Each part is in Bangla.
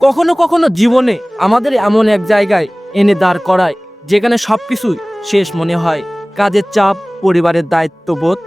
কখনো কখনো জীবনে আমাদের এমন এক জায়গায় এনে দাঁড় করায়, যেখানে সব কিছুই শেষ মনে হয়। কাজের চাপ, পরিবারের দায়িত্ববোধ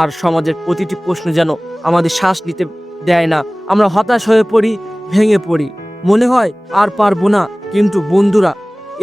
আর সমাজের প্রতিটি প্রশ্ন যেন আমাদের শ্বাস নিতে দেয় না। আমরা হতাশ হয়ে পড়ি, ভেঙে পড়ি। মনে হয় আর পারব না, কিন্তু বন্ধুরা,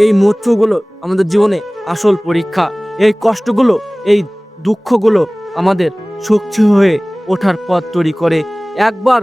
এই মুহূর্তগুলো আমাদের জীবনে আসল পরীক্ষা। এই কষ্টগুলো, এই দুঃখগুলো আমাদের শক্তি হয়ে ওঠার পথ তৈরি করে। একবার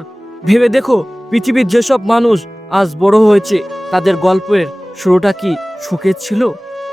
ভেবে দেখো, পৃথিবীর যেসব মানুষ আজ বড় হয়েছে। তাদের গল্পের শুরুটা কি সুখের ছিল?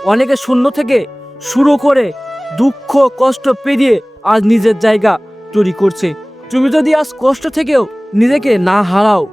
অনেকে শূন্য থেকে শুরু করে দুঃখ, কষ্ট পেরিয়ে আজ নিজের জায়গা তৈরি করছে। তুমি যদি আজ কষ্ট থেকেও নিজেকে না হারাও,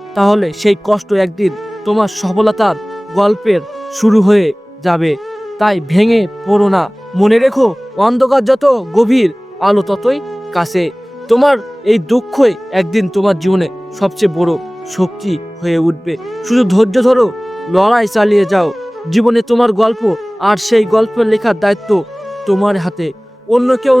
তাহলে সেই কষ্ট একদিন তোমার সফলতার গল্পের শুরু হয়ে যাবে। তাই ভেঙে পড়ো না। মনে রেখো, অন্ধকার যত গভীর আলো ততই কাছে। তোমার এই দুঃখই একদিন তোমার জীবনে সবচেয়ে বড় শক্তি হয়ে উঠবে। শুধু ধৈর্য ধরো, লড়াই চালিয়ে যাও। জীবনে তোমার গল্প আর সেই গল্পের লেখার দায়িত্ব তোমার হাতে। অন্য কেউ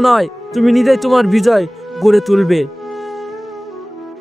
নয়, তুমি নিজেই তোমার বিজয় গড়ে তুলবে।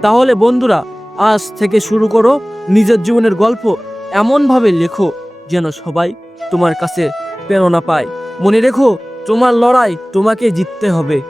তাহলে বন্ধুরা, আজ থেকে শুরু করো। নিজের জীবনের গল্প এমনভাবে লেখো যেন সবাই তোমার কাছে প্রেরণা পায়। মনে রেখো, তোমার লড়াই তোমাকে জিততে হবে।